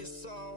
your soul.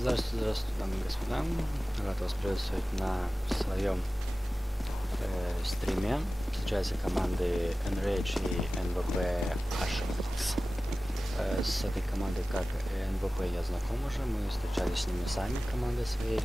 Здравствуйте, здравствуйте, дамы и господа. Рад вас приветствовать на своем э, стриме. Встречаются команды Enrage и NVP HX. Э, с этой командой, как NVP, я знаком уже. Мы встречались с ними сами, командой своей.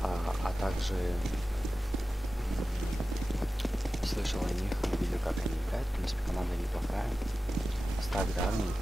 А, а также слышал о них, видел, как они играют. В принципе, команда неплохая. Стак Дарвин.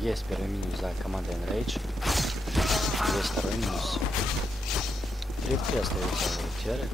Есть первый минус за командой Enrage. Второй минус. Три три остаются у Теры.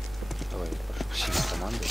Ой, прошу прощения, команды.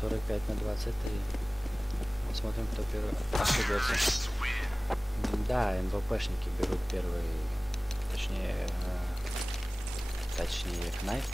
45 на 23. Посмотрим, кто первый ошибется. Да, МВПшники берут первый, точнее, э, точнее, Кнайф.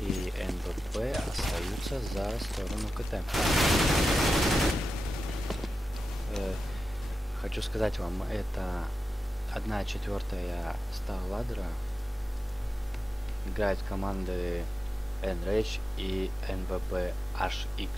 И МВП остаются за сторону КТ. Э, хочу сказать вам, это одна четвертая Старладера играют команды Enrage и NVP HX.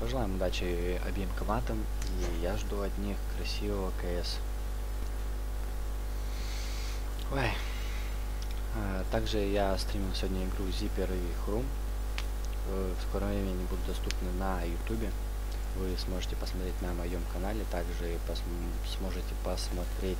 Пожелаем удачи обеим командам и я жду от них красивого КС. Ой. А, также я стримил сегодня игру Zipper и Хрум. В скором времени будут доступны на ютубе вы сможете посмотреть на моем канале, также пос сможете посмотреть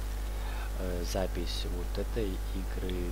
э, запись вот этой игры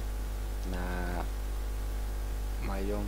на моем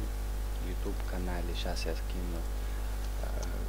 YouTube канале. Сейчас я скину э,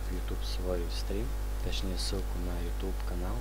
в YouTube свой стрим, точнее ссылку на YouTube канал,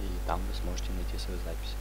и там вы сможете найти свою запись.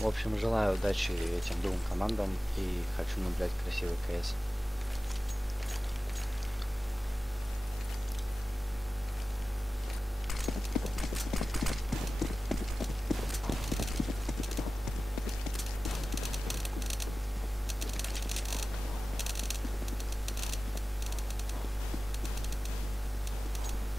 В общем, желаю удачи этим двум командам и хочу наблюдать красивый КС.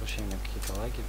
Так, прошу прощения, какие-то лаги.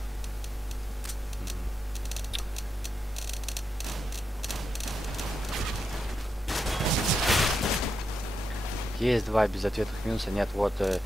Есть два безответных минуса. Нет, вот э,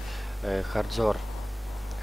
э, Хардзор.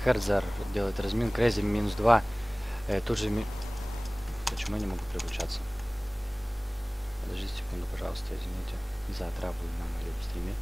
Хердзар делает размин. Крейзи минус 2. Э, тут же... Ми... Почему я не могу переключаться? Подождите секунду, пожалуйста, извините. За траблы на моем стриме.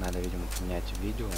Надо, видимо, поменять видео.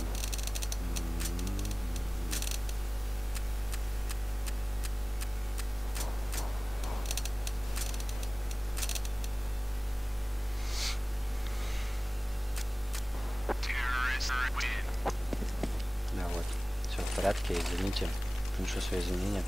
Да, вот. Все в порядке, извините. Приношу свои извинения.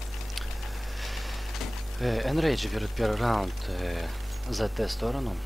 Э, Enrage берут первый раунд э, за Т-сторону.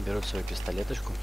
Берут свою пистолеточку.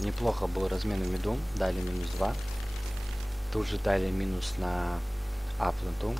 Неплохо был размен в миду. Дали минус 2. Тут же дали минус на апланту.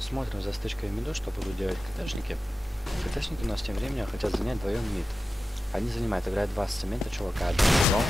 Смотрим за стычкой в миду, что будут делать КТшники. КТшники у нас тем временем хотят занять вдвоем мид. Они занимают, играют два цемента, чувака, один дом.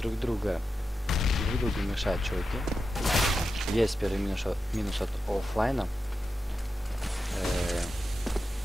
Друг друга друг другу мешают чуваки. Есть первый минус, минус от офлайна. Э,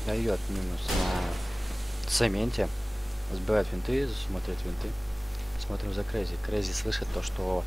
дает минус на цементе. Сбивает винты, смотрит винты. Смотрим за Крейзи. Крейзи слышит то, что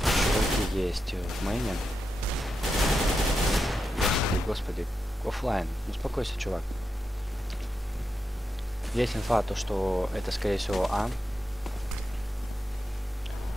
чуваки есть в main е. Господи, господи, офлайн. Успокойся, чувак. Есть инфа, то, что это, скорее всего, А.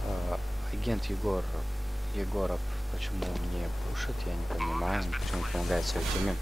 Э, агент Егор Егоров почему не пушит, я не понимаю, почему помогает своей team е.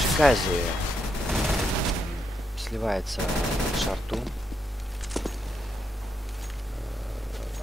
Шикази сливается шарту.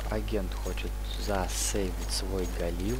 Э, агент хочет засейвить свой галил.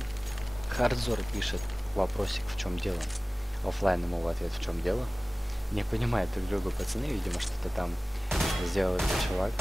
Хардзор пишет вопросик в чем дело. Оффлайн ему в ответ в чем дело. Не понимает друг друга пацаны, видимо, что-то там сделал этот чувак.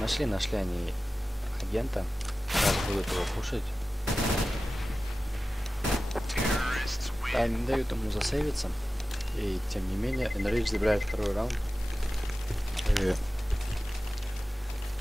Нашли, нашли они агента. Сейчас будут его пушить. Да, не дают ему засейвиться. И тем не менее, Enrich забирает второй раунд. И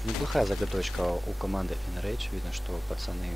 неплохая заготовочка у команды Enrage. Видно, что пацаны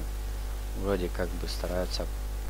вроде как бы стараются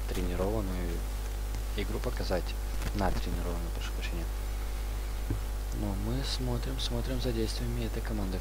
тренированную игру показать. На тренированную, прошу прощения. Но мы смотрим, смотрим за действиями этой команды.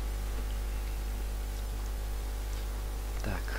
Так.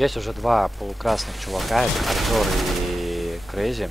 Есть уже два полукрасных чувака, это Артур и Крейзи.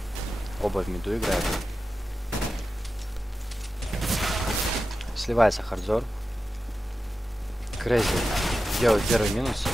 Оба в миду играют. Сливается Хардзор. Крейзи делает первый минус.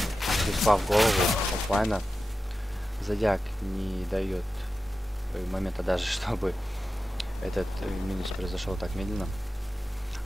Приспав голову оффлайна. Зодиак не дает момента даже, чтобы этот минус произошел так медленно.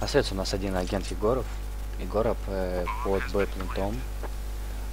Остается у нас один агент Егоров. Егоров э, под бэтлентом,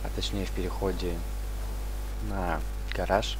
а точнее в переходе на гараж.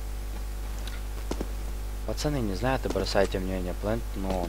Пацаны не знают и бросайте мнение плент, но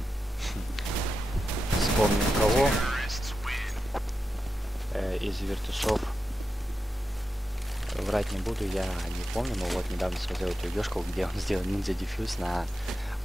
вспомним кого э, из виртусов врать не буду, я не помню, но вот недавно смотрел эту видюшку, где он сделал ниндзя дефьюз на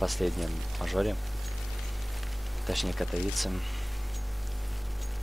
последнем мажоре. Точнее, катавице.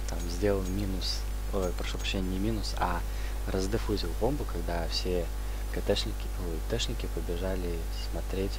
Там сделал минус, ой, прошу прощения, не минус, а раздефузил бомбу, когда все КТшники, ой, тэшники побежали смотреть,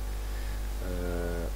э,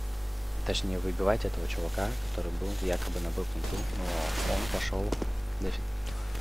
точнее выбивать этого чувака, который был якобы на бэкпункту, но он пошел.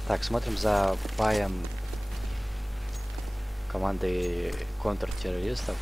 Так, смотрим за паем команды контртеррористов.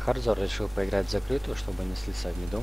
Хардзор решил поиграть в закрытую, чтобы не слиться в миду.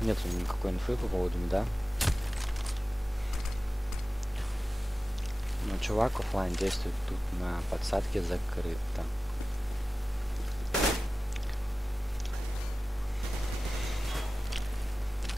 Нет никакой инфы по поводу мида. Но чувак офлайн действует тут на подсадке закрыто.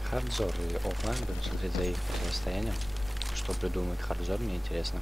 Хардзор и офлайн, будем смотреть за их противостоянием. Что придумает Хардзор, мне интересно.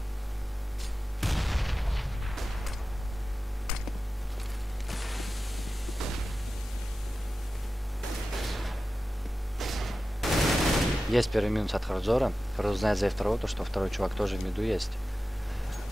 Есть первый минус от Хардзора. Хардзор знает за второго, то что второй чувак тоже в миду есть.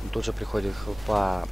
Тут же приходит хелпа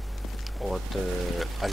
от э, Аль...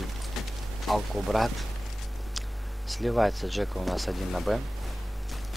Алкобрат. Сливается Джека у нас один на Б.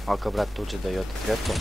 Алкобрат тут же дает ответку.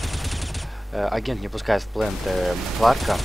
Э, агент не пускает в плент э, Кларка.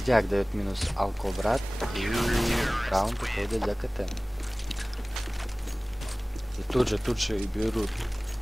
Здяк дает минус Алкобрат. И раунд уходит за КТ. И тут же, тут же берут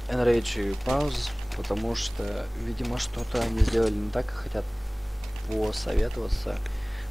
Enrage и пауз, потому что, видимо, что-то они сделали не так, и хотят посоветоваться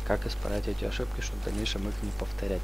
как исправить эти ошибки, чтобы в дальнейшем их не повторять.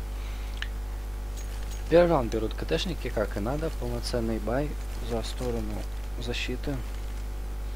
Первый раунд берут КТшники, как и надо, полноценный бай за сторону защиты.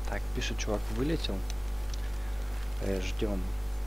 Так, пишет чувак, вылетел. Э, ждем.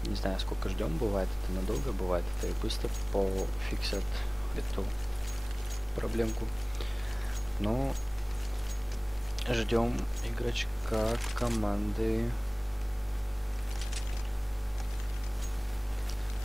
Не знаю, сколько ждем, бывает это надолго, бывает это и быстро пофиксят эту проблемку. Но ждем игрочка команды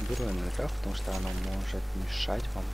беру я на руках, потому что она может мешать вам.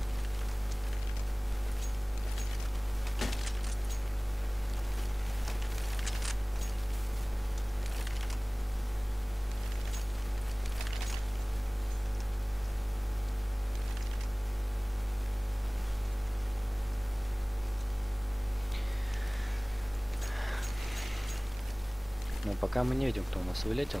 Но пока мы не видим, кто у нас вылетел.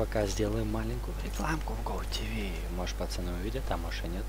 Пока сделаем маленькую рекламку в GoTV. Может пацаны увидят, а может и нет.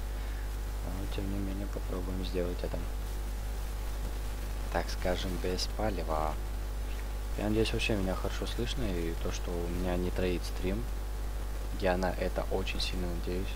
Но тем не менее попробуем сделать это. Так скажем, без палева. Я надеюсь, вообще меня хорошо слышно, и то, что у меня не троит стрим. Я на это очень сильно надеюсь.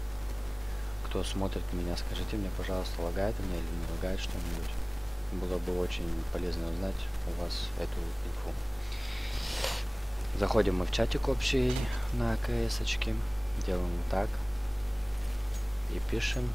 Кто смотрит меня, скажите мне, пожалуйста, лагает меня или не лагает что-нибудь. Было бы очень полезно узнать у вас эту инфу. Заходим мы в чатик общий на КС. -очке. Делаем вот так. И пишем.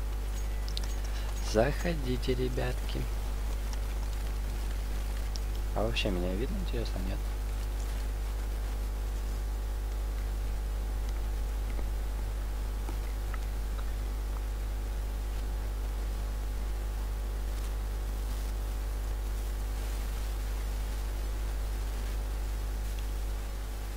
Заходите, ребятки. А вообще меня видно, интересно, нет?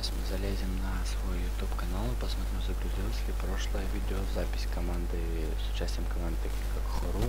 Сейчас мы залезем на свой YouTube канал и посмотрим, загрузилась ли прошлое видео запись команды с участием команды таких как Хору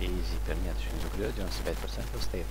и Zipper. Нет, еще не загрузилась, 95% стоит.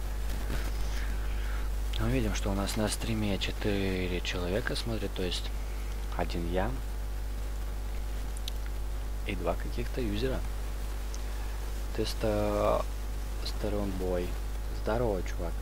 Мы видим, что у нас на стриме 4 человека смотрят, то есть один я и два каких-то юзера. Тестостерон бой. Здорово, чувак.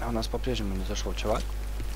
А у нас по-прежнему не зашел чувак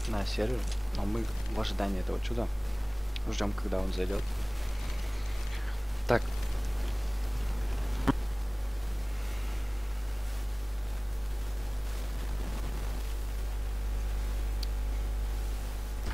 на сервер, но мы в ожидании этого чуда ждем, когда он зайдет. Так.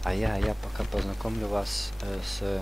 А я, я пока познакомлю вас э, с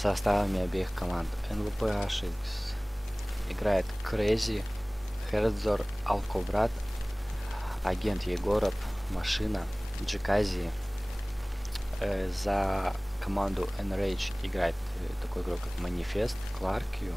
составами обеих команд. НВП HX играет Crazy, Хердзор, Алкобрат, агент Егоров, машина, Джекази. Э, за команду Enrage играет э, такой игрок, как Манифест, Кларкью,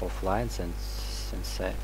Offline, Сенсе,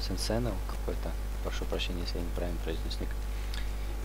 Сенсенов какой-то. Прошу прощения, если я неправильно произнес ник.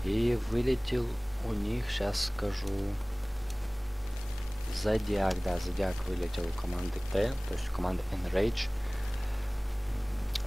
И вылетел у них, сейчас скажу, Зодиак, да, Зодиак вылетел у команды Т, то есть у команды Enrage.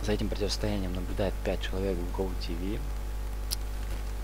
За этим противостоянием наблюдает 5 человек в GoTV.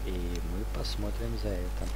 И мы посмотрим за это.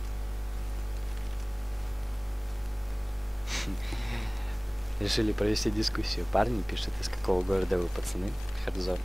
Решили провести дискуссию. Парни пишут, из какого города вы, пацаны. Хардзор.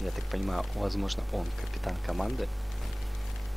Я так понимаю, возможно, он капитан команды.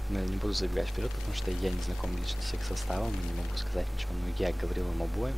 Но я не буду забегать вперед, потому что я не знаком лично с их составом и не могу сказать ничего. Но я говорил им обоим,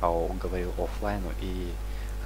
а говорил офлайну и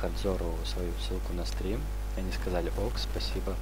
Хардзору свою ссылку на стрим. Они сказали, ок, спасибо.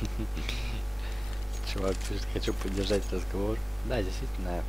Чувак хочу поддержать разговор. Да, действительно.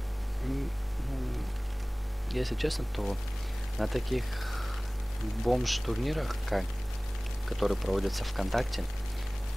Если честно, то на таких бомж-турнирах, как, которые проводятся ВКонтакте,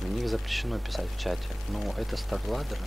в них запрещено писать в чате. Но это StarLadder,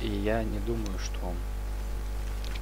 и я не думаю, что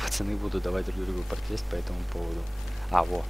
пацаны будут давать друг другу протест по этому поводу. А, во,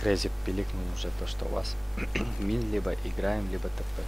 Крэзи пиликнул уже то, что у вас мин либо играем, либо ТП.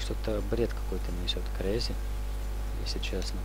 Что-то бред какой-то несет Крэзи, если честно.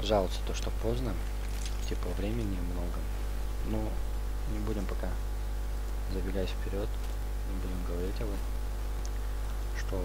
Жалуется то, что поздно, типа времени много. Ну, не будем пока забегать вперед, будем говорить об этом, что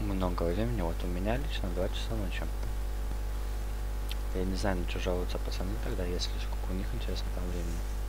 много времени, вот у меня лично 2 часа ночи. Я не знаю, на что жалуются пацаны тогда, если сколько у них интересно там времени.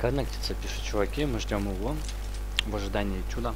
Коннектится, пишут чуваки, мы ждем его в ожидании чуда.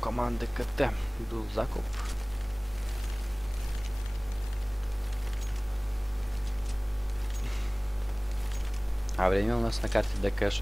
команды КТ был закуп. А время у нас на карте ДКш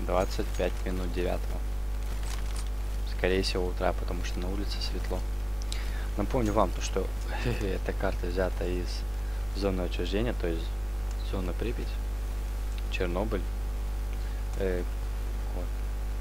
25 минут 9. Скорее всего утра, потому что на улице светло. Напомню вам то, что эта карта взята из зоны отчуждения, то есть зона Припять, Чернобыль. Э, вот,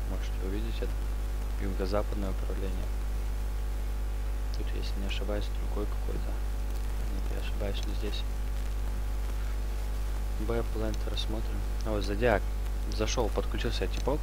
можете увидеть это юго-западное управление. Тут, если не ошибаюсь, другой какой-то. Нет, я ошибаюсь не здесь. Б плент рассмотрим. А вот зодиак. Зашел, подключился типок.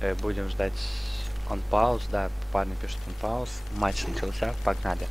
Э, будем ждать он пауз, да, парни пишут он пауз. Матч начался, погнали.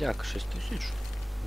Зодиак 6000.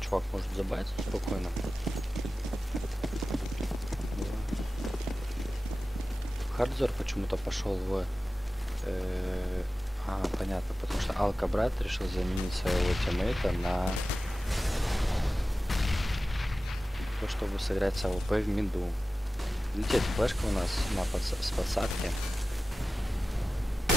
Чувак может забавиться спокойно. Хардзор почему-то пошел в... Э, а, понятно, потому что Алка брат решил заменить своего тиммейта на то, чтобы сыграть с AWP в миду. Летит флешка у нас на подс с подсадки.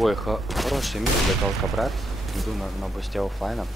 Ой, хо хороший мид для Алка брат. Иду на, бусте оффлайна.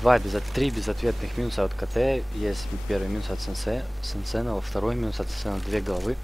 два без, три безответных минуса от КТ. Есть первый минус от Сенсе, Сенсенова, второй минус от Сенсенова, две головы.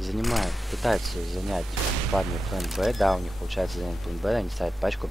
Занимает, пытается занять парни план Б. Да, у них получается занять план Б, они ставят пачку.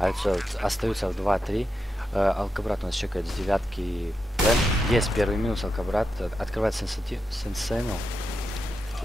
А все, остаются в 2-3. Э, Алкабрат у нас чекает с девятки Б. Есть первый минус Алкабрат. Открывает Сенсенов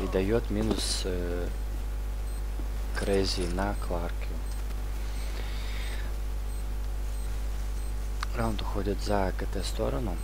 и дает минус э, Крейзи на Кларке. Раунд уходит за КТ сторону.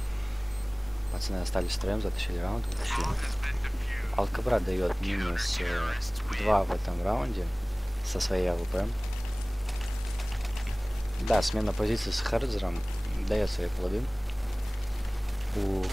Пацаны остались втроем, затащили раунд, вытащили. Алкабрат дает минус э, 2 в этом раунде со своей AWP. Да, смена позиции с Хардзером дает свои плоды. У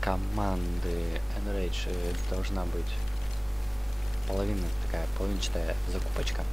команды Enrage э, должна быть половина такая половинчатая закупочка.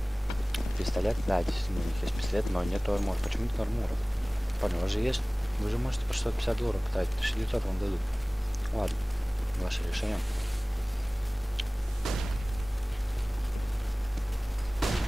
Пистолет, да, действительно у них есть пистолет, но нет armor. Почему нет armor а? Парни, у вас же есть. Вы же можете по 650 долларов потратить. 1900 вам дадут. Ладно, ваше решение.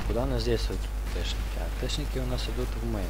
Куда у нас действуют тэшники? А тэшники у нас идут в main.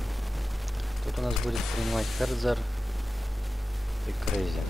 Тут у нас будет принимать Хердзер и Крейзи.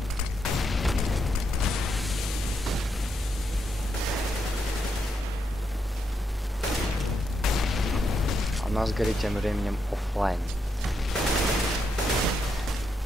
А у нас горит тем временем офлайн.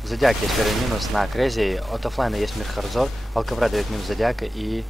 Зодиак есть первый минус на Крейзи. От оффлайна есть мир Харзор. Алкавра дает минус Зодиака и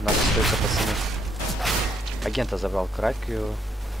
у нас остаются пацаны. Агента забрал Кракью.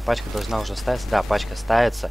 Пачка должна уже ставиться. Да, пачка ставится.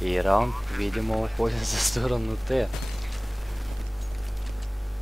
И раунд, видимо, уходит за сторону Т.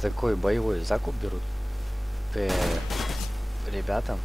Такой боевой закуп берут. Т ребята.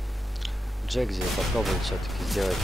Джекзи попробует все-таки сделать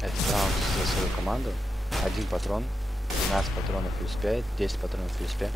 этот раунд за свою команду. Один патрон. 12 патронов плюс 5, 10 патронов плюс 5.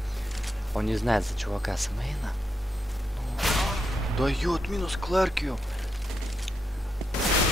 Он не знает за чувака с мейна. Ну, дает минус Кларкию.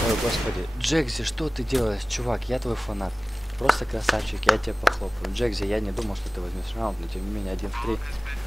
Ой, господи. Джекзи, что ты делаешь, чувак? Я твой фанат. Просто красавчик, я тебе похлопаю. Джекзи, я не думал, что ты возьмешь раунд, но тем не менее 1 в 3.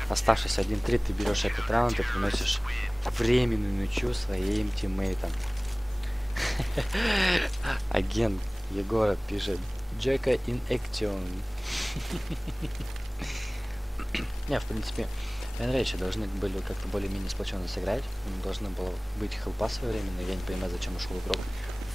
Оставшись 1-3, ты берешь этот раунд и приносишь временную ничью своим тиммейтам. Агент Егора пишет. Джека in action. Не, в принципе, Энрейчи должны были как-то более-менее сплоченно сыграть. Должно было быть help а своевременно. Я не понимаю, зачем ушел игрок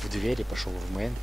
в двери, пошел в main,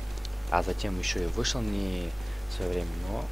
а затем еще и вышел не в свое время. Но,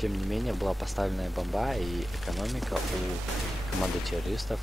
тем не менее, была поставленная бомба и экономика у команды террористов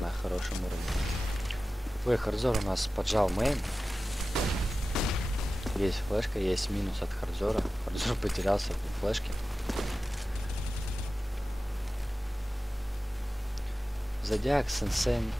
на хорошем уровне. Ой, Харзор у нас поджал main. Есть флешка, есть минус от Хардзора. Хардзор потерялся в флешке. Зодиак, Сенсен,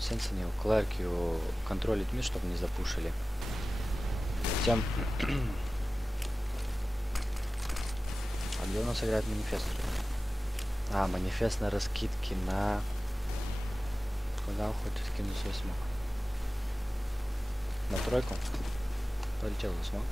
Сенсенил, Кларкью контролить мид, чтобы не запушили. Затем... а где у нас играет манифест? А, манифест на раскидке на... Куда уходит кинуть свой смог? На тройку? Полетел смог.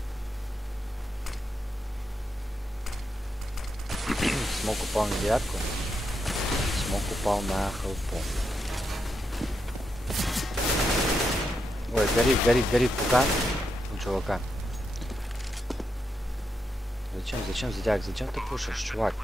смог упал на девятку. Смог упал на хелпу. Ой, горит, горит, горит пука у чувака. Зачем, зачем, зодиак, зачем ты пушишь, чувак?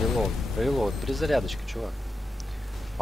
Релоуд, релоуд, перезарядочка, чувак.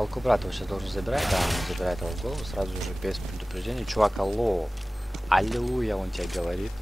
Алкубрат его сейчас должен забирать. Да, он забирает его в голову сразу же без предупреждения. Чувак, алло. Аллилуйя, он тебе говорит.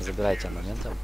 Забирайте моментом.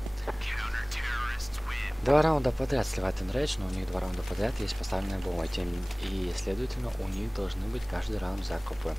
Два раунда подряд сливает Enrage, но у них два раунда подряд есть поставленная бомба. Тем, и, следовательно, у них должны быть каждый раунд закупы.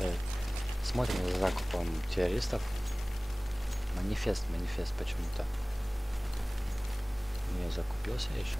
Э, смотрим за закупом террористов. Манифест, манифест почему-то. Не закупился еще.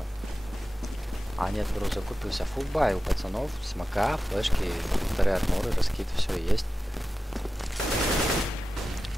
А нет, вроде закупился фулбай у пацанов, смока, флешки, вторые арморы, раскид, все есть.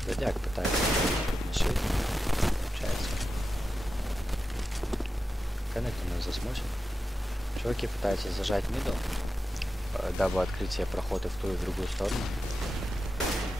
Зодиак пытается решить. Получается. Коннект у нас засмочен. Чуваки пытаются зажать мидл, э, дабы открыть себе проходы в ту и в другую сторону.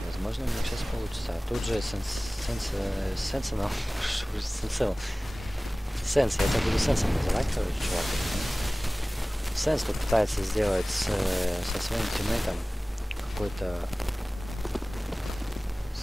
Возможно, у них сейчас получится. А тут же сенс... сенс... сенсенал... сенсел... Сенс, я это буду сенсом называть, короче, чувак. Сенс тут пытается сделать с, со своим тиммейтом какой-то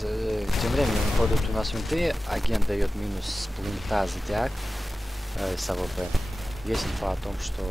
З- Тем временем ходят у нас винты, агент дает минус с плинта Зодиак э, с АВП. Есть инфа о том, что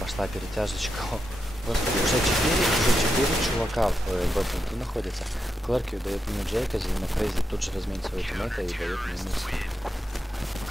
пошла перетяжечка. Господи, уже 4, уже 4 чувака в э, Б-плинту находится. Кларкью дает минус Джейкази, на Крейзи тут же разменит своего тиммейта и дает минус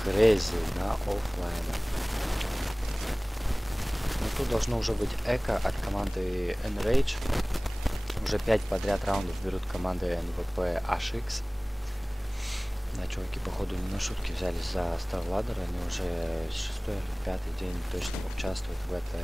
Крейзи на оффлайн. Тут должно уже быть эко от команды Enrage. Уже 5 подряд раундов берут команды НВП HX. Да, чуваки, походу, не на шутки взялись за StarLadder. Они уже шестой или пятый день точно участвуют в этой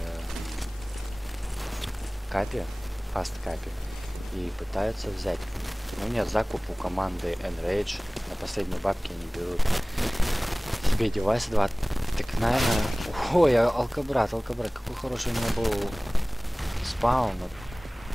капе, фаст капе. И пытаются взять. Ну нет, закуп у команды Enrage. На последние бабки они берут себе девайс 2. Так, наверное... Ой, а- алкобрат, алкобрат, какой хороший у него был спаун,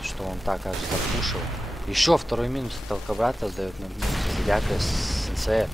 что он так аж запушил. Еще второй минус от алкобрата сдает на минус Зодиака с сенсея.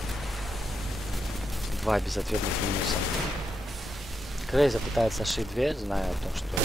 Два безответных минуса. Крейза пытается шить дверь, зная о том, что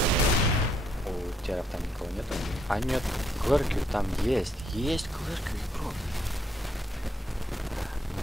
у теров там никого нету. А нет, Клэркью там есть. Есть Клэркью, игрок.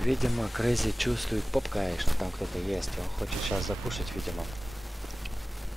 Видимо, Крейзи чувствует попкай, что там кто-то есть. Он хочет сейчас запушить, видимо.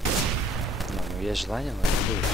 Ну, у есть желание, но не будет.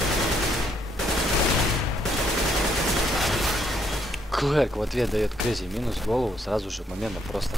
Клэрк в ответ дает Крейзи минус голову, сразу же моментно просто.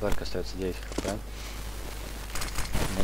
Клэрк остается 9 HP. Мне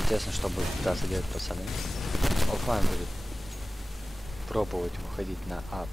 интересно, что будет пытаться делать пацаны. Оффлайн будет пробовать выходить на A.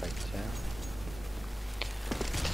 Хотя...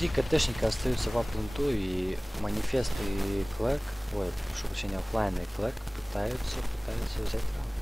Три CT шника остаются в A plant у и манифест и Клэрк, ой, прошу прощения, оффлайн и Клэрк пытаются, пытаются взять раунд.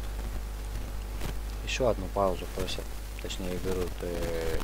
Еще одну паузу просят, точнее берут э,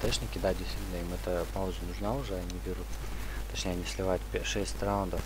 КТшники, да, действительно, им эта пауза нужна уже, они берут, точнее они сливают 6 раундов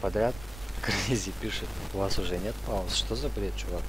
подряд. Крейзи пишет, у вас уже нет пауз, что за бред, чувак?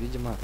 Видимо,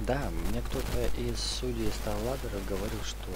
да, мне кто-то из судей Старладера говорил, что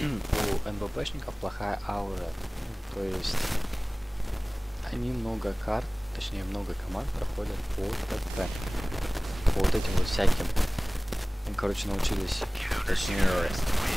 э, у НБПшников плохая аура. То есть они много карт, точнее много команд проходят по ТП. По вот этим вот всяким. Они, короче, научились, точнее,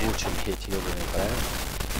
выучили эти ебаные правила.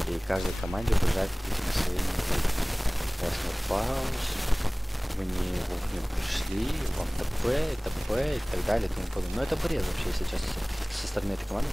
И каждой команде бежать этими своими вас нет пауз, вы не вовремя пришли, вам ТП, ТП и так далее и тому подобное. Но это бред вообще, честно, со, стороны этой команды.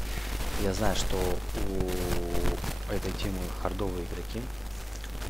Я знаю, что у этой темы хардовые игроки,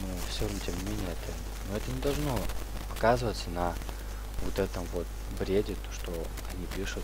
но все равно, тем не менее, это, но это не должно показываться на вот этом вот бреде, то, что они пишут,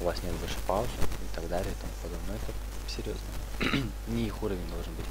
у вас нет больше пауз и так далее и тому подобное. Но это серьезно. не их уровень должен быть.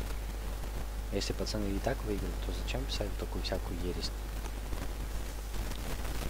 Если пацаны и так выиграли, то зачем писать такую всякую ересь?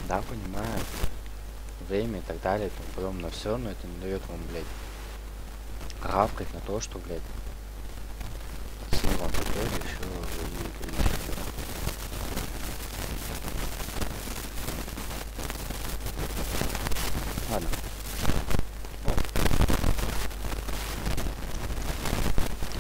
Да, понимаю. Время и так далее и тому подобное, но все равно это не дает вам, блядь, гавкать на то, что, блядь, пацаны вам итоге еще. Ладно.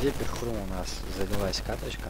Теперь хрум у нас залилась каточка.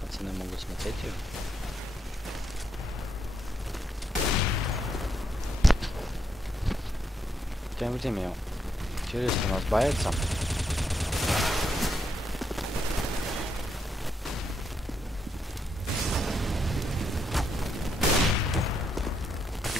Пацаны могут смотреть ее. Тем временем, террорист у нас бается.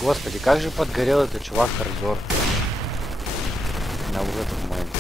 Господи, как же подгорел этот чувак Корзор. На вот этот момент.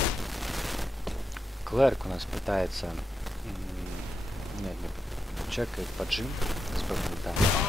Клэрк у нас пытается... Нет, не чекает поджим с БФЛ,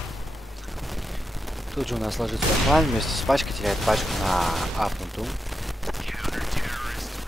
Тут же у нас ложится оффлайн, вместе с пачкой теряет пачку на A plant у.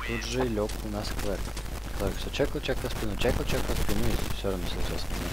Тут же лег у нас Клэрк. Клэрк все чекал, чекал спину, чекал, чекал спину и все равно слышал спину.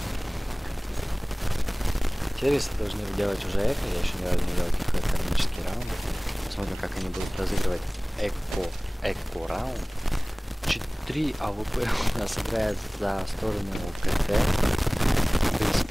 Террористы должны делать уже eco, я еще ни разу не делал какие-то экономические раунды. Посмотрим, как они будут разыгрывать eco, eco раунд. 4 AWP у нас играет за сторону CT.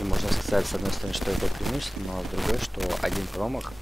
Принципе, можно сказать, с одной стороны, что это преимущество, но с другой, что один промах,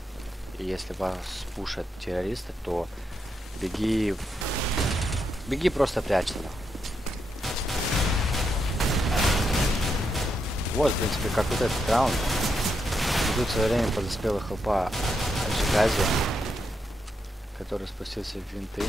и если вас пушат террористы, то беги... Беги просто прячься. Вот, в принципе, как вот этот раунд. Идут свое время подоспела хлопа Джигази. который спустился в винты.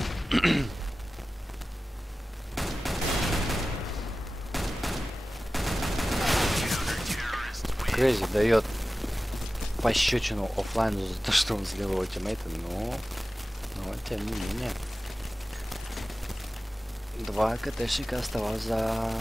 Крейзи дает пощечину оффлайну за то, что он слил его тиммейта, но... Но, тем не менее. Два КТшника оставалось за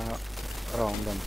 раундом.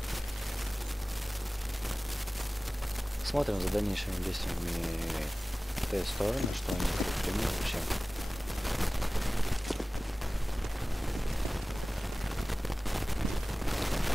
Смотрим за дальнейшими действиями той стороны, что они предпримут вообще.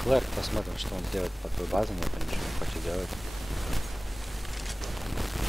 Клэр, посмотрим, что он сделает под той базой, но это ничего не хочет делать.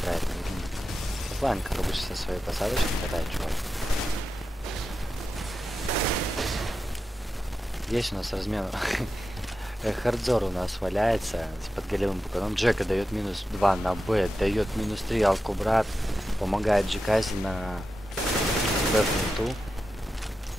Играет План, как обычно, со своей посадочкой катает чувак. Есть у нас размен. Хардзор у нас валяется с подгорелым буканом. Джека дает минус 2 на Б, дает минус 3 Алкубрат. Помогает Джекази на Б фронту.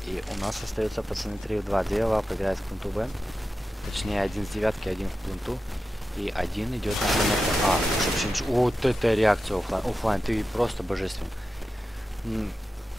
И у нас остается пацаны 3 в 2. Две лапы в фронту Б. Точнее, один с девятки, один в пленту. И один идет на А, вообще, вот это реакция офлайн. Офлайн, ты просто божественный.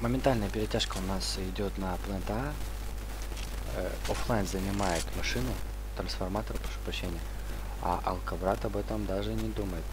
Моментальная перетяжка у нас идет на плент А. Э, офлайн занимает машину, трансформатор, прошу прощения. А Алкабрат об этом даже не думает.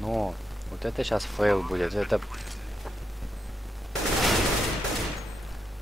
Но вот это сейчас фейл будет. Это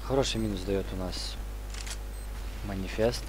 хороший минус дает у нас манифест.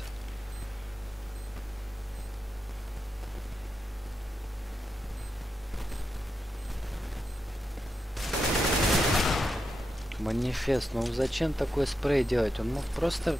Манифест, ну зачем такой спрей делать? Он мог просто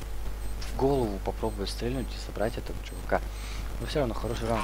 в голову попробовать стрельнуть и собрать этого чувака. Но все равно хороший раунд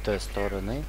с той стороны.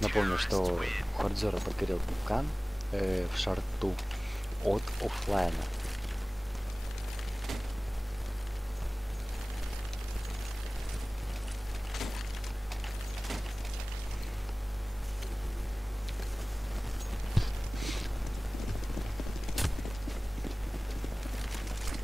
Напомню, что у Хардзора подгорел пукан э, в шарту от офлайна.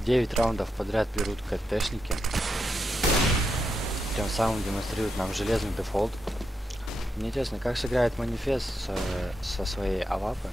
Девять раундов подряд берут КТшники. Тем самым демонстрируют нам железный дефолт. Мне интересно, как сыграет манифест со, со своей авапы.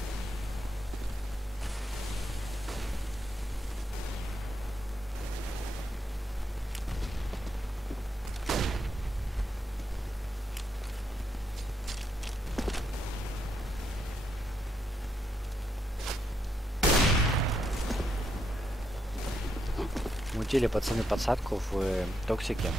Мутили пацаны подсадку в э, токсике.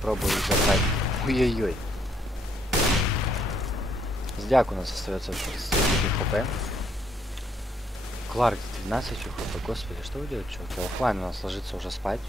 Пробую забрать. Ой-ой-ой. Здяк у нас остается 60 хп. Кларк 12 хп. Господи, что вы делаете, чуваки? Оффлайн у нас ложится уже спать.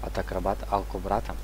От акробат, алку брата.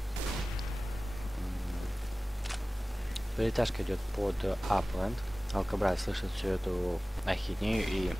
Перетяжка идет под апленд. Алкобрат слышит всю эту ахинею и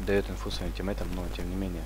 дает инфу своим тиммейтам, но тем не менее.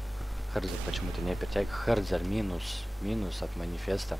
Херзер почему-то не перетягивает. Херзер минус, минус от манифеста.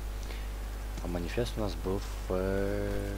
А манифест у нас был в, э,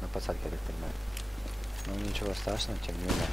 на посадке, я так понимаю. Ну ничего страшного, тем не менее.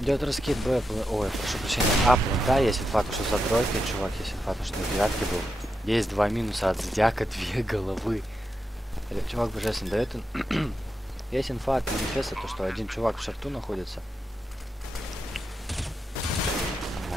Идет раскид Б, ой, прошу прощения, А, да, есть инфа, что за тройкой, чувак, есть инфа, что на девятке был. Есть два минуса от Зодиака, две головы. Этот чувак божественно дает. есть инфа от манифеста, то что один чувак в шарту находится.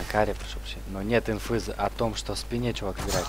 На каре, прошу прощения. Но нет инфы о том, что в спине чувак играет.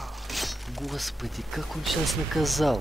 Господи, как он сейчас наказал?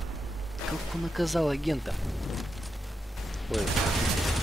Как он наказал агента? Ой,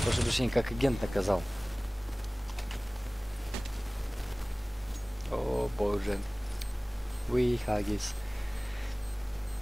прошу прощения, как агент наказал. О боже. Вы Хагис.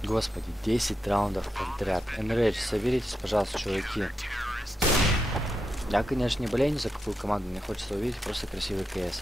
Господи, 10 раундов подряд. Enrage, соберитесь, пожалуйста, чуваки. Я, конечно, не болею ни за какую команду, мне хочется увидеть просто красивый КС.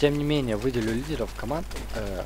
Тем не менее, выделю лидеров команд. Э,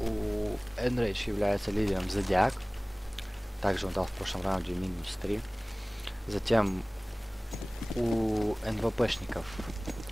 у Enrage является лидером Зодиак. Также он дал в прошлом раунде минус 3. Затем у НВПшников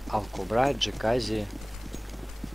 Алкубра, Джекази,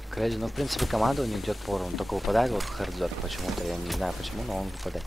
Крэзи. Ну, в принципе, команда у них идет пору. Он только выпадает вот Хардзор почему-то. Я не знаю почему, но он выпадает.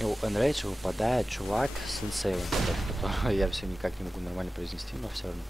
И у Enrage выпадает чувак Сенсей, которого я все никак не могу нормально произнести, но все равно.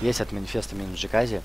Есть от манифеста минус Джекази.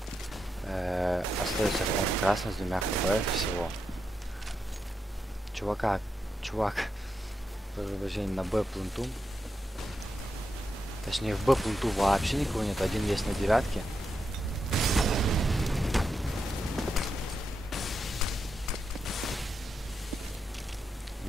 Э остается красный с двумя хп всего чувака, чувак, прощения, на Б пленту. Точнее, в Б пленту вообще никого нет. Один есть на девятке.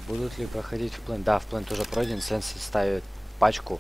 Будут ли проходить в плен? Да, в плен тоже пройден. Сенс ставит пачку.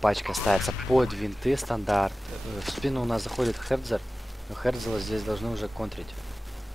Пачка ставится под винты стандарт. Э, в спину у нас заходит Хердзер. Но Хердзела здесь должны уже контрить.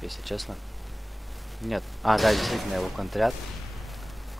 Если честно. Нет. А, да, действительно, его контрят.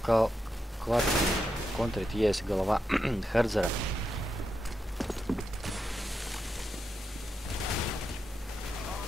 Кал... Клад контрит. Есть голова Хердзера.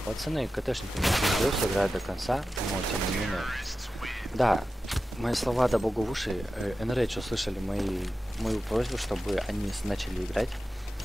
Пацаны, КТшники не сыграют до конца, но тем не менее. Да, мои слова да богу в уши. Enrage услышали мои, мою просьбу, чтобы они начали играть.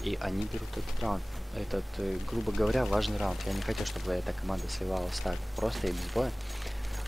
И они берут этот раунд. Этот, э, грубо говоря, важный раунд. Я не хотел, чтобы эта команда сливалась так просто и без боя.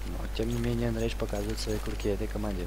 Но, тем не менее, Enrage показывает свои курки этой команде.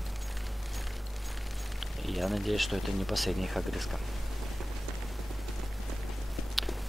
Я надеюсь, что это не последняя их огрызка.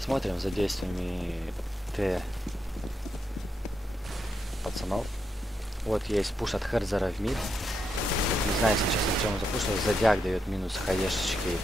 Смотрим за действиями Т пацанов. Вот есть push от Херзера в mid. Не знаю, сейчас чем он запушил. Зодиак дает минус хаешечкой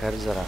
Херзера.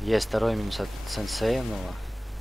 Есть второй минус от Сенсейного.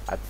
От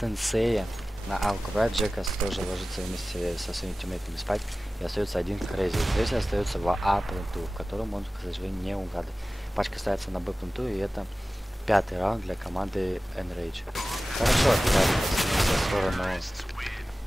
Сенсея на Алкобрат. Джекази тоже ложится вместе со своими тиммейтами спать. И остается один Крейзи. Крейзи остается в A plant у, в котором он, к сожалению, не угадывает. Пачка ставится на Б пленту, и это пятый раунд для команды Enrage. Хорошо отыграли в сторону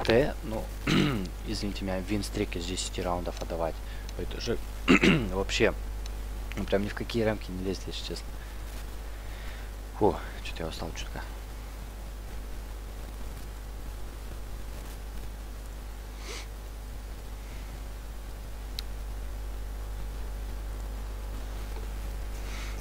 Т, ну, извините меня, винстрик из 10 раундов отдавать. Это же вообще, ну, прям ни в какие рамки не лезет, если честно. Фу, что-то я устал чутка.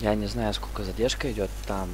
Я не знаю, сколько задержка идет там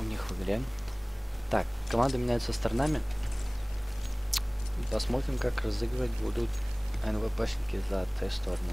у них в игре. Так, команда меняется сторонами. Посмотрим, как разыгрывать будут НВПшники за Т-сторону.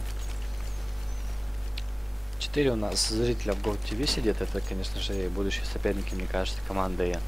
Четыре у нас зрителя в Gold TV сидит. Это, конечно же, будущие соперники, мне кажется, команды.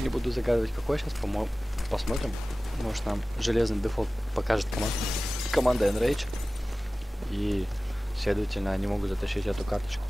Не буду загадывать, какой сейчас. Посмотрим. Может, нам железный дефолт покажет команда, команда Enrage. И Следовательно, они могут затащить эту карточку.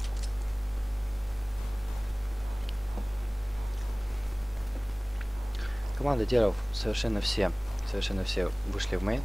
Команда Теров совершенно все, совершенно все вышли в main.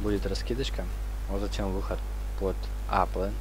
Будет раскидочка. Вот затем выход под A plant.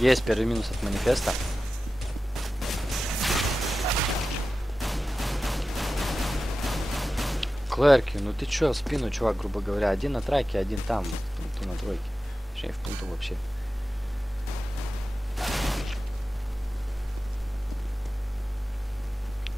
Есть первый минус от манифеста. Клерки, ну ты чё, спину, чувак, грубо говоря. Один на траке, один там, в пункту на тройке. Точнее, в пункту вообще.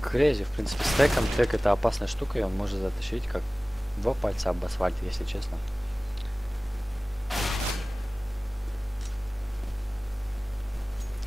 Крейзи, в принципе, стеком. Тек это опасная штука, и он может затащить как два пальца об асфальт, если честно.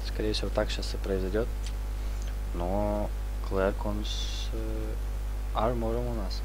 Скорее всего, так сейчас и произойдет. Но Клерк, он с э, армором у нас.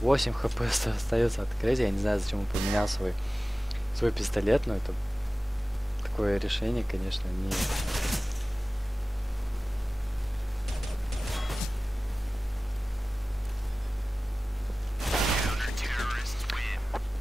8 хп остается от Крейзи. Я не знаю, зачем он поменял свой, свой пистолет, но это такое решение, конечно, не...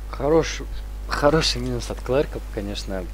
Хорош, хороший минус от Клерка, конечно,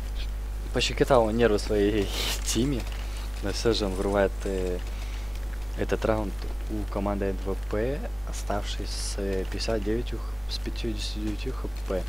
пощекотал он нервы своей тиме, но все же он вырывает э, этот раунд у команды НВП, оставшись с 59 с 59 хп.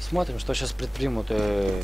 Смотрим, что сейчас предпримут э,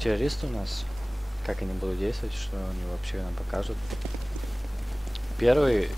террористы у нас. Как они будут действовать, что они вообще нам покажут. Первый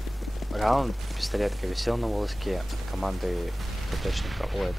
раунд пистолетка висел на волоске от команды КТшника, ой, от,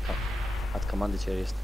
от команды террористов.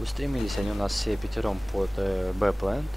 Устремились они у нас все пятером под э, Б-плент.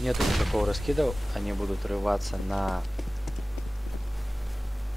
Нету никакого раскида, они будут рываться на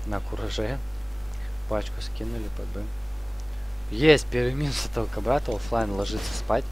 на кураже. Пачку скинули под Б. Есть, первый минус этого брата, офлайн ложится спать.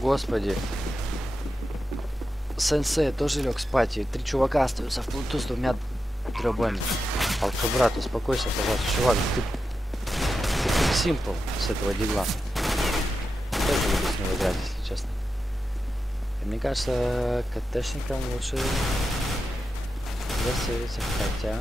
Господи. Сенсей тоже лег спать, и три чувака остаются в плуту с двумя дробами. Алкабрат, успокойся, пожалуйста, чувак, ты, ты симпл с этого дигла. него играть, если честно. И мне кажется, КТшникам лучше засейвиться, хотя...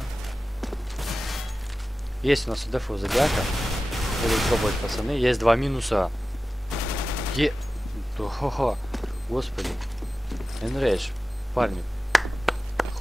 Есть у нас у дефу зодиака. Будут пробовать пацаны. Есть два минуса. Е... Ого, господи. Enrage. Парни.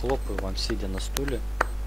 Хлопаю вам, сидя на стуле,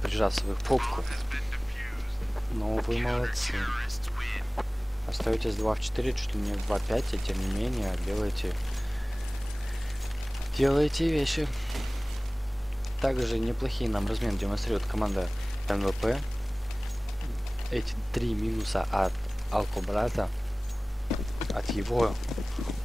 прижав свою попку. Ну, вы молодцы. Остаетесь 2 в 4, чуть ли не 2 в 5, и тем не менее делаете... Делаете вещи. Также неплохие нам размен демонстрирует команда МВП. Эти три минуса от Алкобрата, от его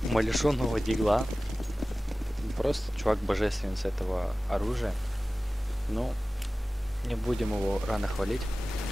умалишенного дигла. Просто чувак божественен с этого оружия. Ну, не будем его рано хвалить.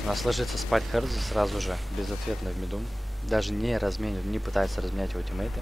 У нас ложится спать Херзи сразу же, безответно в меду. Даже не разменивает, не пытается разменять его тиммейты.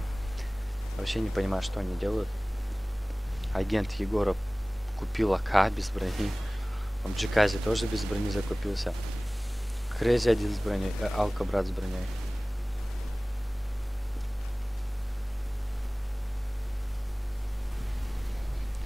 Вообще не понимаю, что они делают. Агент Егора купил АК без брони. Он Джикази тоже без брони закупился. Крейзи один с броней, э, Алка брат с броней.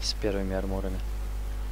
С первыми арморами.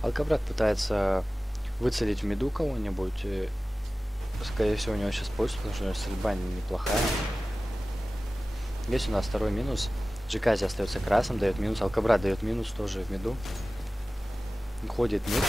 Алкабрат пытается выцелить в меду кого-нибудь. Скорее всего, у него сейчас получится, потому что у него стрельба неплохая. Есть у нас второй минус. Джикази остается красным, дает минус. Алкобрат дает минус тоже в mid у. Ходит mid.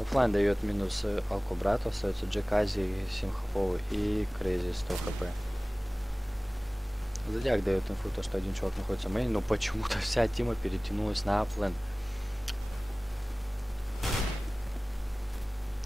Оффлайн дает минус э, Алкобрату, остается Джекази, 7 HP и Крейзи 100 HP. Зодиак дает инфу, то, что один чувак находится в main е, но почему-то вся тима перетянулась на A plant.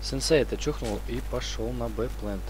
Сенсей это чухнул и пошел на B plant.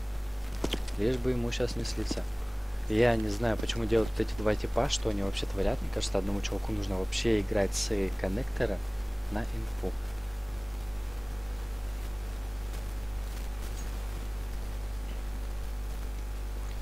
Лишь бы ему сейчас не слиться. Я не знаю, почему делают вот эти два типа, что они вообще творят. Мне кажется, одному чуваку нужно вообще играть с коннектора на инфу.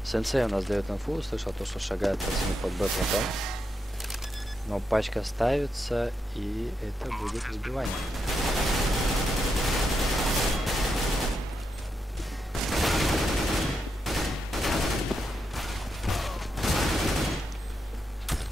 Сенсей у нас дает инфу, слышал то, что шагает пацаны под Б потом. Но пачка ставится, и это будет разбивание.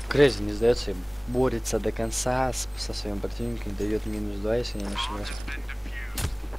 Крейзи не сдается и борется до конца с, со своим противником, дает минус 2, если я не ошибаюсь.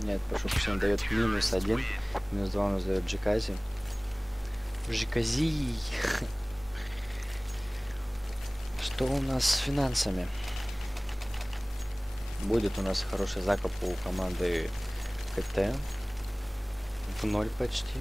Нет, прошу прощения, дает минус 1, минус 2 у нас дает Джикази. Жикази. Что у нас с финансами? Будет у нас хороший закуп у команды КТ. В ноль почти.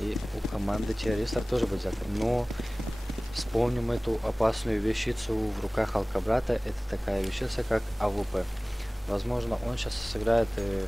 И у команды террористов тоже будет закуп. Но Вспомним эту опасную вещицу в руках Алкобрата. Это такая вещица, как AWP. Возможно, он сейчас сыграет э,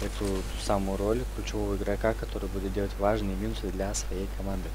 эту самую роль ключевого игрока, который будет делать важные минусы для своей команды.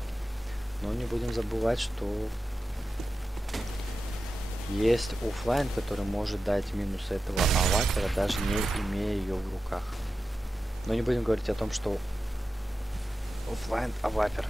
Но не будем забывать, что есть офлайн, который может дать минус этого аватара, даже не имея ее в руках. Но не будем говорить о том, что офлайн аватар.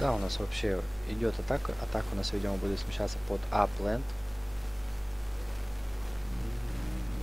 Да, у нас вообще идет атака. Атака у нас, видимо, будет смещаться под апленд.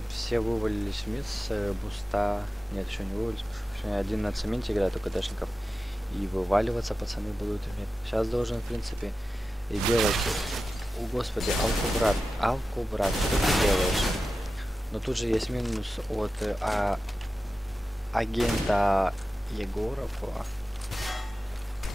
Все вывалились вниз с э, буста. Нет, еще не вывалились. Один на цементе играет у КДшников. И вываливаться пацаны будут вместе. Сейчас должен, в принципе, и делать... О, господи, алкубрат. Алкубрат, что ты делаешь? Но тут же есть минус от э, а, агента Егорова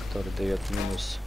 который дает минус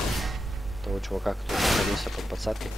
того чувака, который находился под подсадкой.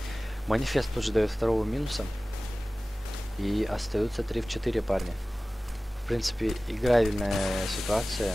Манифест тут же дает второго минуса. И остаются 3 в 4 парня. В принципе, играбельная ситуация.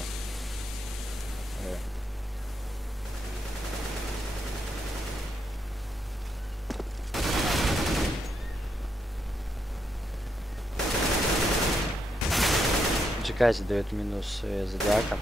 Джекази дает минус э, Зодиака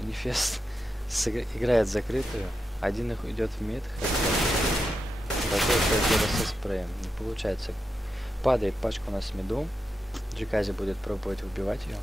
манифест играет закрытую. Один их идет в мид, второй со спреем. Не получается. Падает пачка у нас в. Джикази будет пробовать убивать ее.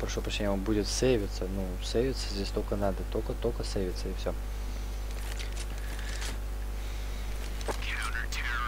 Прошу прощения, он будет сейвиться. Ну, сейвиться здесь только надо. Только-только сейвиться и все.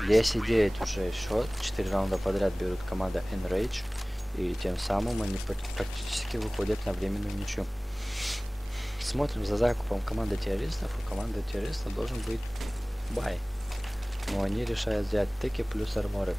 10-9 уже счет. 4 раунда подряд берут команда Enrage. И тем самым они практически выходят на временную ничью. Смотрим за закупом команды террористов. У команды террористов должен быть бай. Но они решают взять теки плюс арморы.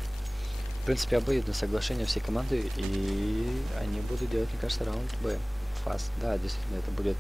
В принципе, обоюдное соглашение всей команды, и они будут делать, мне кажется, раунд Б. Фаст. Да, действительно, это будет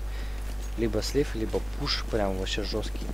либо слив, либо пуш, прям вообще жесткий.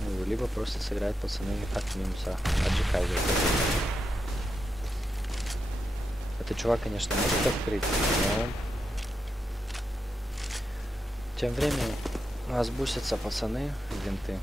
Ну, либо просто сыграют пацаны от минуса, от GK. Этот чувак, конечно, может открыть, но... Тем временем у нас бусятся пацаны, винты.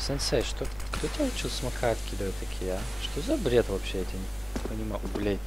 Сенсей, что... Кто тебя учил смока откидывать такие, а? Что за бред вообще, не понимаю. Блей.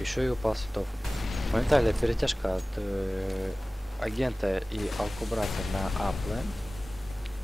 Еще и упал светов. Моментальная перетяжка от э, агента и Алкобрата на A plant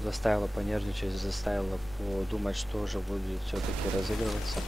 заставила понервничать, заставила подумать, что же будет все-таки разыгрываться.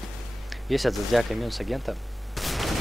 Есть от Зодиака минус агента.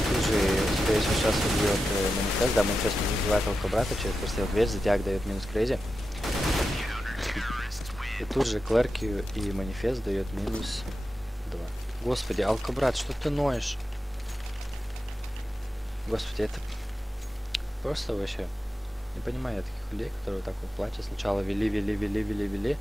Тут же, скорее всего, сейчас убьет э, манифест. Да, манифест убивает Алкобрата через прострел дверь. Зодиак дает минус крейзи. И тут же Клерки и манифест дает минус 2. Господи, алкобрат, что ты ноешь? Господи, это просто вообще не понимаю я таких людей, которые так вот платят. Сначала вели, вели, вели, вели, вели,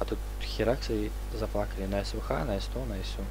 а тут херакс заплакали на СВХ, на СТО, на СУ.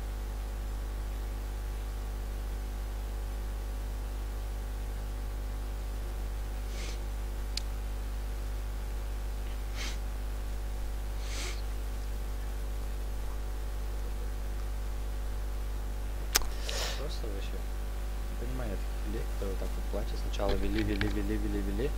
Просто вообще не понимаю я таких людей, которые вот так вот платят. Сначала вели, вели, вели, вели, вели,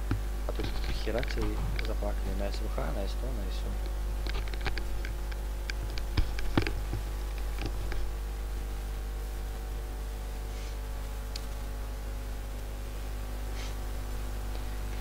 а тут херакс и заплакали на СВХ, на СТО, на СУ.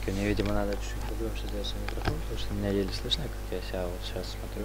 Так, Мне, видимо, надо чуть-чуть погромче сделать свой микрофон, потому что меня еле слышно, как я себя вот сейчас смотрю.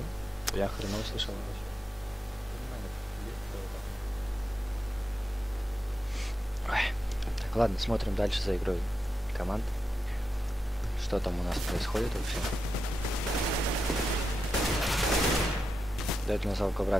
Я хреново слышал вообще. Так ладно, смотрим дальше за игрой команд. Что там у нас происходит вообще? Дает у нас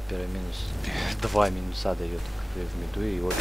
первый минус. Два минуса дает в миду и обе.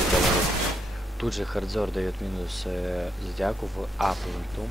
Тут же Хардзор дает минус э, Зодиаку в А пленту.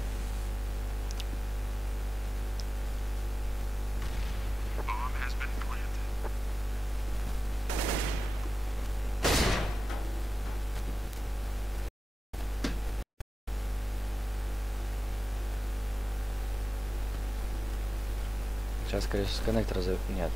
Сейчас, скорее всего, с коннектора за... Нет.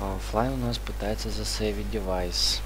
А Флай у нас пытается засейвить девайс.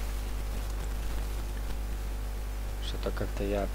Что-то как-то я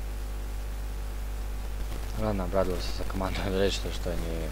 рано обрадовался за команду Андрей, что, что они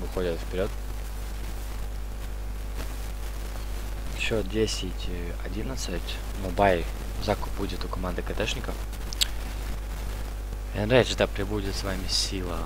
выходят вперед. Счет 10-11. Ну, бай закуп будет у команды КТшников. Энрейдж, да прибудет с вами сила.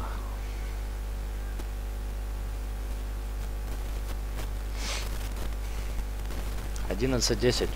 Одиннадцать десять.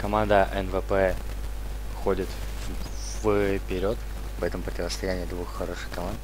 Команда НВП ходит вперед в этом противостоянии двух хороших команд.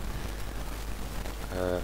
Э,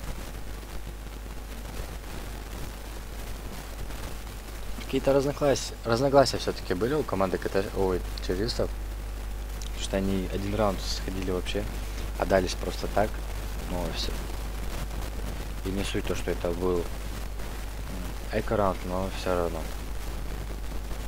Какие-то разногласия, разногласия все-таки были у команды КТ, ой, террористов что они один раунд сходили вообще, отдались просто так, но все. И не суть то, что это был эко-раунд, но все равно.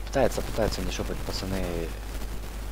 Пытается, пытается не шопать пацаны.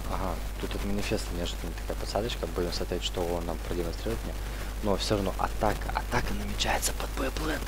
Ага, тут от манифеста неожиданно такая посадочка, будем смотреть, что он нам продемонстрирует мне. Но все равно атака, атака намечается под Бэплен.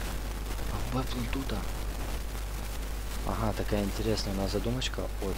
А Бэплен тут, а. Ага, такая интересная у нас задумочка от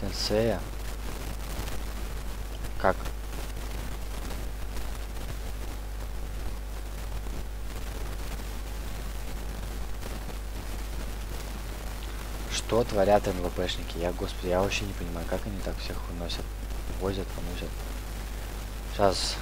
сенсея. Как? Что творят НВПшники? Я, господи, я вообще не понимаю, как они так всех уносят. Возят, уносят. Сейчас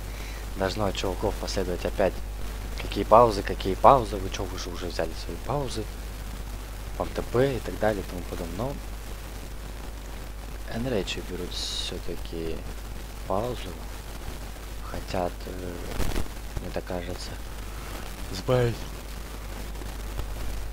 должно от чуваков последовать опять. Какие паузы, какие паузы, вы что, вы же уже взяли свои паузы. Вам ТП и так далее и тому подобное. Но Энречи берут все-таки паузу. Хотят, э, мне так кажется, сбавить.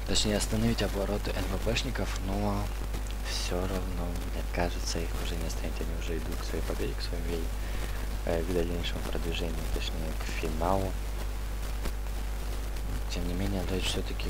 Точнее, остановить обороты НВПшников, но все равно, мне кажется, их уже не остановить. Они уже идут к своей победе, к своей э, к дальнейшему продвижению, точнее, к финалу. Тем не менее, дальше все-таки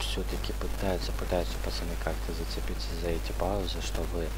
все-таки пытаются, пытаются пацаны как-то зацепиться за эти паузы, чтобы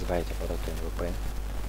сбавить обороты МВП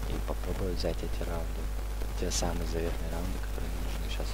и попробовать взять эти раунды. Те самые заветные раунды, которые нужны сейчас.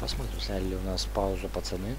Посмотрим, сняли ли у нас паузу пацаны.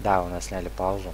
Да, у нас сняли паузу.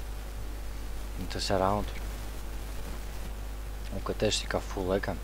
Это все раунд. У КТшников фул эко.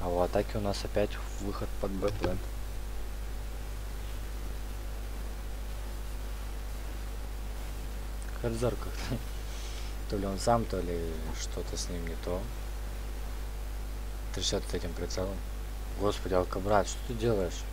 А у атаки у нас опять выход под БП. Хардзор как-то. То ли он сам, то ли что-то с ним не то. Трясет этим прицелом. Господи, алкобрат, что ты делаешь?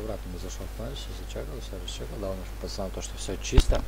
обратно зашел в клавишу, зачекался, расчекал, дал наш пацан то, что все чисто.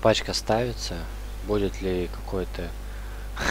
Пачка ставится. Будет ли какое-то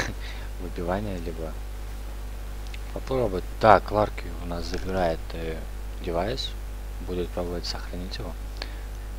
выбивание, либо попробовать. Так, Ларки у нас забирает э, девайс. Будет пробовать сохранить его.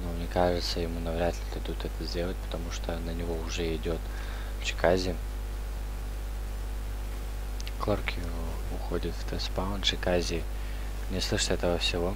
Но мне кажется, ему навряд ли дадут это сделать, потому что на него уже идет Чикази. Кларки уходит в тест-спаун, Чикази не слышит этого всего.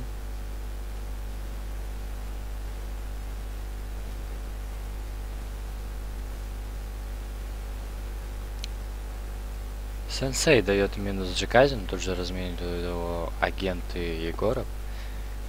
Сенсей дает минус Джиказин, тут же разменивает его агенты Егоров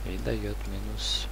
и дает минус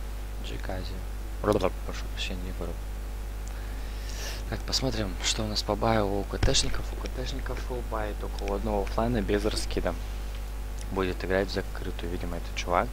Джикази. Прошу прощения, Егоров. Так, посмотрим, что у нас по баю у КТшников. У КТшников бай только у одного оффлайна без раскида. Будет играть в закрытую, видимо, этот чувак.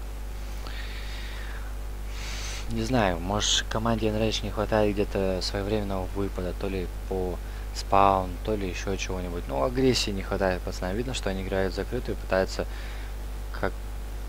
Не знаю, может команде Enrage не хватает где-то своевременного выпада, то ли по спаун, то ли еще чего-нибудь. Ну, агрессии не хватает пацанам. Видно, что они играют в закрытую, пытаются,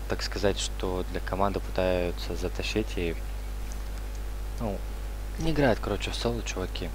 так сказать, что для команды пытаются затащить и... Ну, не играют, короче, в соло чуваки,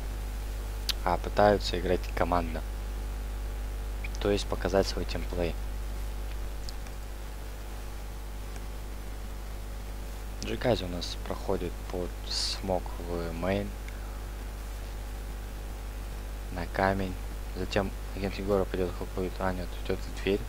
а пытаются играть командно. То есть показать свой тимплей. Джикази у нас проходит под смог в мейн на камень. Затем агент Егора пойдет какую-то, а нет, идет в дверь.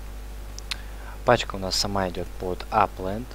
Пачка у нас сама идет под Upland.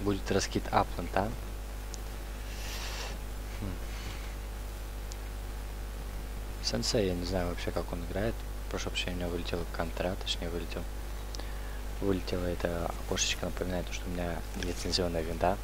Будет раскид Upland, да? Хм. Сенсей, я не знаю вообще, как он играет. Прошу прощения, у меня вылетел контракт, точнее вылетел. Вылетело это окошечко, напоминает, что у меня лицензионная винда.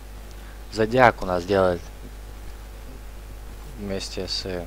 Зодиак у нас делает вместе с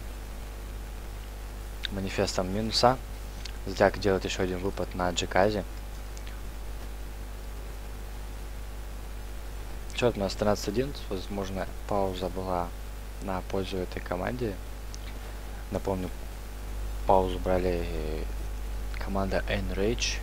манифестом минуса. Зодиак делает еще один выпад на Джеказе. Счет у нас 13-11. Возможно, пауза была на пользу этой команде. Напомню, паузу брали команда Enrage.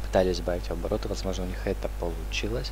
Пытались сбавить обороты. Возможно, у них это получилось.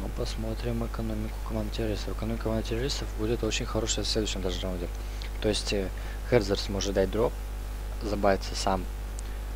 Но посмотрим экономику команд террористов. Экономика команд террористов будет очень хорошая в следующем даже раунде. То есть э, Херзер сможет дать дроп, забавиться сам.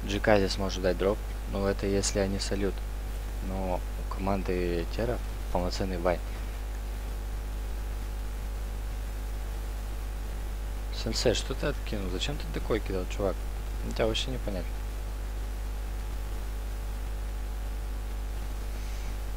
Джикази сможет дать дроп, но это если они салют. Но у команды Тера полноценный бай. Сенсей, что ты откинул? Зачем ты такой кидал, чувак? Тебя вообще не понять.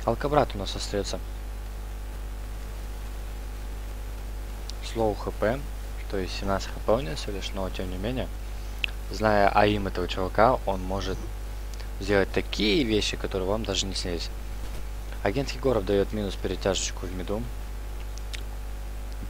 Алкобрат у нас остается. Слоу хп. То есть 17 хп у него всего лишь, но тем не менее, зная АИМ этого чувака, он может сделать такие вещи, которые вам даже не снились. Агент Егоров дает минус перетяжечку в миду.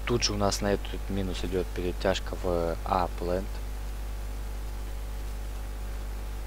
Тут же у нас на этот минус идет перетяжка в А plant.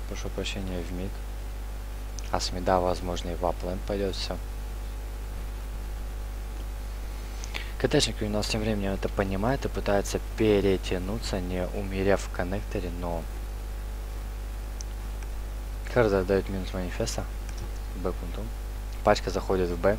Прошу прощения, в мид. А с мида, возможно, и в А plant пойдет все. КТшники у нас тем временем это понимает и пытается перетянуться, не умерев в коннекторе, но... Карда дает минус манифеста. Б пунктом. Пачка заходит в Б.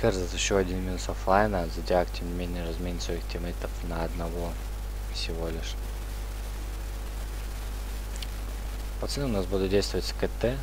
Кажется, еще один минус оффлайна. Зодиак, тем не менее, разменит своих тиммейтов на одного всего лишь. Пацаны у нас будут действовать с КТ.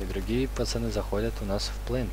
И другие пацаны заходят у нас в плент.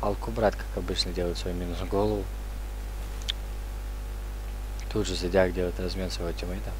Алку брат, как обычно, делает свой минус голову. Тут же Зодиак делает размен своего тиммейта.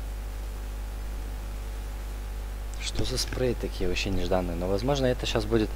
Что за спрей такие вообще нежданные? Но возможно это сейчас будет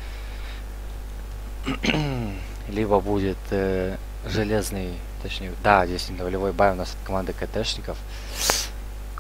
либо будет э, железный, точнее, да, здесь волевой бай у нас от команды КТшников.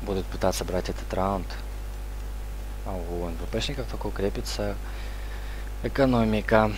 Будут пытаться брать этот раунд. А у НВПшников только укрепится экономика.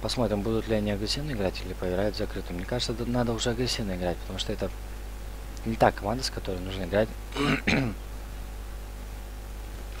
Посмотрим, будут ли они агрессивно играть или поиграют закрытым. Мне кажется, надо уже агрессивно играть, потому что это не та команда, с которой нужно играть.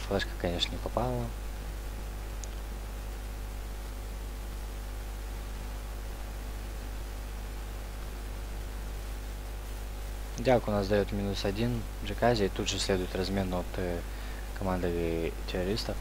Флешка, конечно, не попала. Дяк у нас дает минус один Джекази, и тут же следует размен от э, команды террористов.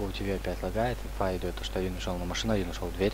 GoTV опять лагает, инфа идет, то что один ушел на машину, один ушел в дверь.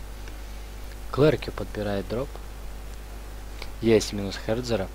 Клерки подбирает дроп. Есть минус Хердзера.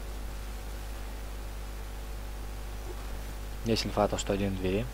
Есть инфа, то что один двери.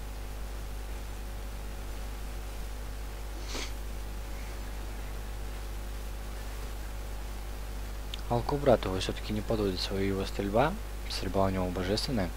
Алку брату все-таки не подводит свою его стрельба. Стрельба у него божественная.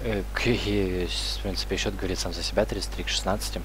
Э, в принципе, счет говорит сам за себя, 33 к 16.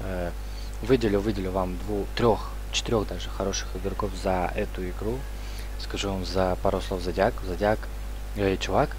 Э, выделю, выделю вам двух, трех, четырех даже хороших игроков за эту игру. Скажу вам за пару слов Зодиак. Зодиак, э, чувак,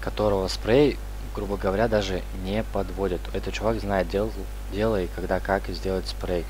которого спрей, грубо говоря, даже не подводит. Этот чувак знает дел, дело и когда как сделать спрей.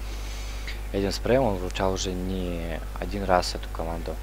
Этим спреем он вручал уже не один раз эту команду,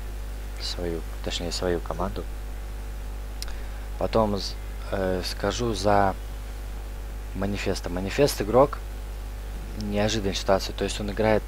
свою, точнее свою команду. Потом э, скажу за манифеста. Манифест игрок неожиданной ситуации, то есть он играет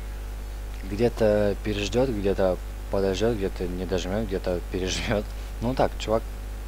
где-то переждет, где-то подождет, где-то не дожмет, где-то пережмет. Ну так, чувак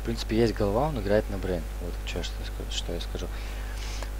принципе, есть голова, он играет на брейн. Вот что, что я скажу.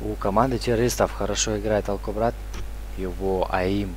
У команды террористов хорошо играет Алкобрат. Его АИМ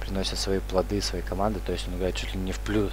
приносит свои плоды своей команды. То есть он играет чуть ли не в плюс,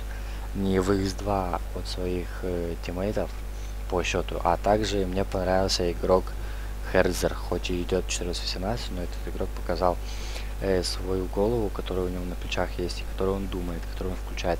не в x2 от своих э, тиммейтов по счету. А также мне понравился игрок Херзер, хоть и идет 14-18, но этот игрок показал э, свою голову, которая у него на плечах есть, и которую он думает, которую он включает.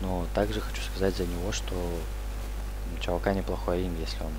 Но также хочу сказать за него, что у чувака неплохой им, если он,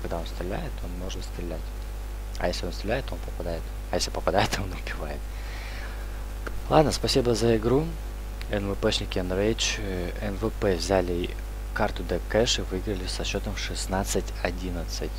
когда он стреляет, он может стрелять. А если он стреляет, он попадает. А если попадает, он убивает. Ладно, спасибо за игру. НВПшники Enrage. НВП взяли карту Deck Cash и выиграли со счетом 16-11.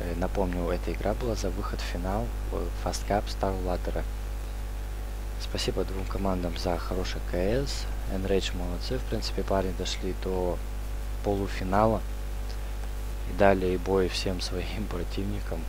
Э, напомню, эта игра была за выход в финал Fast Cup Star Ladder. Спасибо двум командам за хороший КС. Enrage молодцы. В принципе, парни дошли до полуфинала и далее бой всем своим противникам.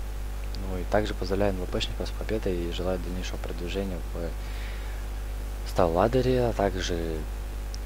Ну и также поздравляю НВПшников с победой и желаю дальнейшего продвижения в Сталладере, а также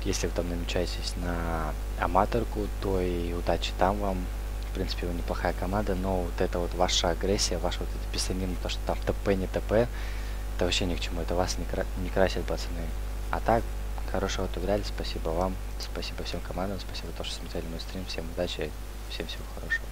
если вы там намечаетесь на аматорку, то и удачи там вам. В принципе, неплохая команда, но вот это вот ваша агрессия, ваша вот эта писанина, то, что там ТП, не ТП, это вообще ни к чему, это вас не, кра не красит, пацаны. А так, Хорошего отыграли, спасибо вам, спасибо всем командам, спасибо, то, что смотрели мой стрим, всем удачи, всем всего хорошего.